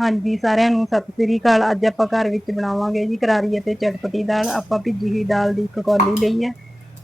ਹਾਂਜੀ ਸਾਰਿਆਂ ਨੂੰ ਸਤਿ ਸ੍ਰੀ ਅਕਾਲ। ਅੱਜ ਆਪਾਂ ਘਰ ਵਿੱਚ ਬਣਾਵਾਂਗੇ ਜੀ ਕਰਾਰੀ ਅਤੇ ਚਟਪਟੀ ਦਾਲ। ਆਪਾਂ ਭਿੱਜੀ ਹੋਈ ਦਾਲ ਦੀ ਇੱਕ ਕੌਲੀ ਲਈ ਹੈ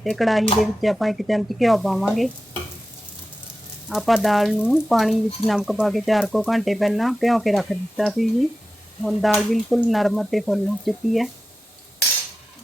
ਤੇ ਕੜਾਹੀ ਦੇ ਵਿੱਚ ਆਪਾਂ ਇੱਕ ਚਮਚ ਘਿਓ ਪਾਵਾਂਗੇ। ਆਪਾਂ ਦਾਲ ਨੂੰ ਪਾਣੀ ਵਿੱਚ ਨਮਕ ਪਾ ਕੇ 4 ਕੋ ਘੰਟੇ ਪਹਿਲਾਂ ਭਿਓ ਕੇ ਰੱਖ ਦਿੱਤਾ ਸੀ ਜੀ। ਹੁਣ ਦਾਲ ਬਿਲਕੁਲ ਨਰਮ ਅਤੇ ਫੁੱਲ ਹੋ ਚੁੱਕੀ ਹੈ।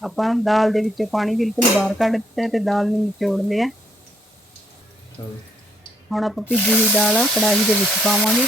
ਆਪਾਂ ਦਾਲ ਦੇ ਵਿੱਚੋਂ ਪਾਣੀ ਬਿਲਕੁਲ ਬਾਹਰ ਕੱਢ ਦਿੱਤਾ ਤੇ ਦਾਲ ਨੂੰ ਨਿਚੋੜ ਲਿਆ ਹੁਣ ਆਪਾਂ ਭਿੱਜੀ ਹੋਈ ਦਾਲ ਕੜਾਹੀ ਦੇ ਵਿੱਚ ਪਾਵਾਂਗੇ।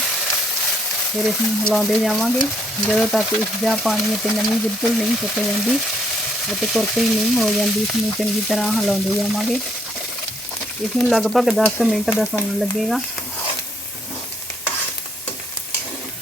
ਫਿਰ ਇਸ ਨੂੰ ਹਿਲਾਉਂਦੇ ਜਾਵਾਂਗੇ ਜਦੋਂ ਤੱਕ ਇਸ ਦਾ ਪਾਣੀ ਅਤੇ ਨਮੀ ਬਿਲਕੁਲ ਨਹੀਂ ਸੁੱਕ ਜਾਂਦੀ ਅਤੇ ਕੁਰਕਰੀ ਨਹੀਂ ਹੋ ਜਾਂਦੀ ਇਸ ਨੂੰ ਚੰਗੀ ਤਰ੍ਹਾਂ ਹਿਲਾਉਂਦੇ ਜਾਵਾਂਗੇ ਇਸ ਨੂੰ ਲਗਭਗ 10 ਮਿੰਟ ਦਾ ਸਮਾਂ ਲੱਗੇਗਾ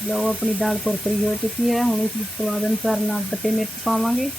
ਲਓ ਆਪਣੀ ਦਾਲ ਕੁਰਕਰੀ ਹੋ ਚੁੱਕੀ ਹੈ ਹੁਣ ਇਸ ਵਿੱਚ ਸਵਾਦ ਅਨੁਸਾਰ ਨਮਕ ਤੇ ਮਿਰਚ ਪਾਵਾਂਗੇ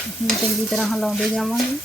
ਇਸ ਨੂੰ ਚੰਗੀ ਤਰ੍ਹਾਂ ਹਿਲਾਉਂਦੇ ਜਾਵਾਂਗੇ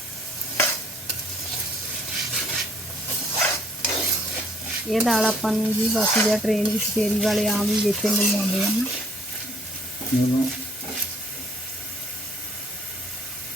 ਇਹ ਦਾਲ ਆਪਾਂ ਨੂੰ ਜੀ ਬੱਸ ਜਾਂ ਟ੍ਰੇਨ ਵਿੱਚ ਫੇਰੀ ਵਾਲੇ ਆਮ ਹੀ ਵੇਚਣ ਲਈ ਆਉਂਦੇ ਹਨ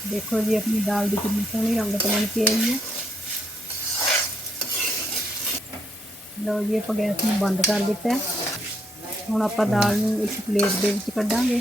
ਦੇਖੋ ਜੀ ਆਪਣੀ ਦਾਲ ਦੀ ਕਿੰਨੀ ਸੋਹਣੀ ਰੰਗਤ ਬਣ ਕੇ ਆਈ ਹੈ। ਲਓ ਜੀ, ਆਪਾਂ ਗੈਸ ਨੂੰ ਬੰਦ ਕਰ ਦਿੱਤਾ ਹੈ। ਹੁਣ ਆਪਾਂ ਦਾਲ ਨੂੰ ਇੱਕ ਪਲੇਟ ਦੇ ਵਿੱਚ ਕੱਢਾਂਗੇ।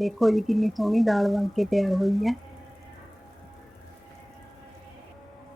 ਦੇਖੋ ਜੀ ਕਿੰਨੀ ਸੋਹਣੀ ਦਾਲ ਬਣ ਕੇ ਤਿਆਰ ਹੋਈ ਹੈ।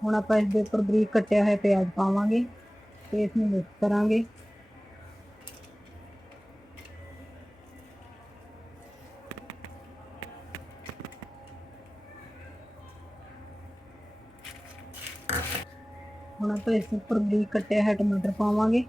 ਹੁਣ ਆਪਾਂ ਇਸ ਦੇ ਉੱਪਰ ਬਰੀਕ ਕੱਟਿਆ ਹੋਇਆ ਪਿਆਜ਼ ਪਾਵਾਂਗੇ ਤੇ ਇਸ ਨੂੰ ਮਿਕਸ ਕਰਾਂਗੇ। ਹੁਣ ਆਪਾਂ ਇਸ ਉੱਪਰ ਬਰੀਕ ਕੱਟਿਆ ਹੋਇਆ ਟਮਾਟਰ ਪਾਵਾਂਗੇ।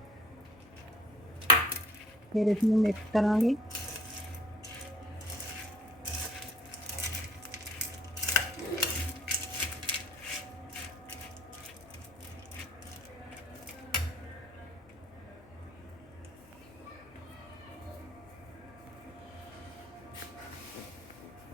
ਫਿਰ ਇਸ ਨੂੰ ਮਿਕਸ ਕਰਾਂਗੇ।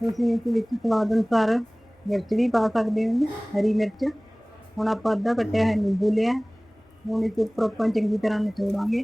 ਤੁਸੀਂ ਇਸ ਵਿੱਚ ਸਵਾਦ ਅਨੁਸਾਰ ਮਿਰਚ ਵੀ ਪਾ ਸਕਦੇ ਹੋ ਹਰੀ ਮਿਰਚ। ਹੁਣ ਆਪਾਂ ਅੱਧਾ ਕੱਟਿਆ ਹੈ ਨਿੰਬੂ ਲਿਆ। ਹੁਣ ਇਸ ਉੱਪਰ ਆਪਾਂ ਚੰਗੀ ਤਰ੍ਹਾਂ ਨਿਚੋੜਾਂਗੇ।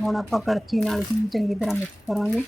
ਹੁਣ ਆਪਾਂ ਕੜਛੀ ਨਾਲ ਇਸ ਚੰਗੀ ਤਰ੍ਹਾਂ ਮਿਕਸ ਕਰਾਂਗੇ।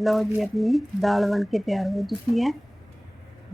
ਲਓ ਜੀ, ਆਪਣੀ ਦਾਲ ਬਣ ਕੇ ਤਿਆਰ ਹੋ ਚੁੱਕੀ ਹੈ।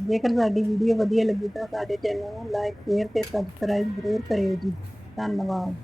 ਜੇਕਰ ਸਾਡੀ ਵੀਡੀਓ ਵਧੀਆ ਲੱਗੀ ਤਾਂ ਸਾਡੇ ਚੈਨਲ ਨੂੰ ਲਾਈਕ ਸ਼ੇਅਰ ਤੇ ਸਬਸਕ੍ਰਾਈਬ ਜ਼ਰੂਰ ਕਰਿਓ ਜੀ। ਧੰਨਵਾਦ।